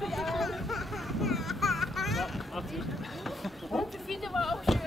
Ja, natuurlijk. Om te vinden, waar ook je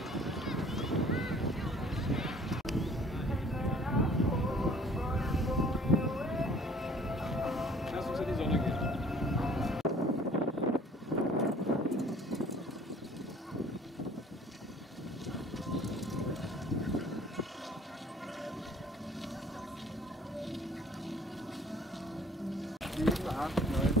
Ajá, 90.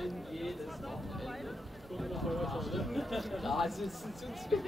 bin jedes Wochenende. Da sitzen zu zweit.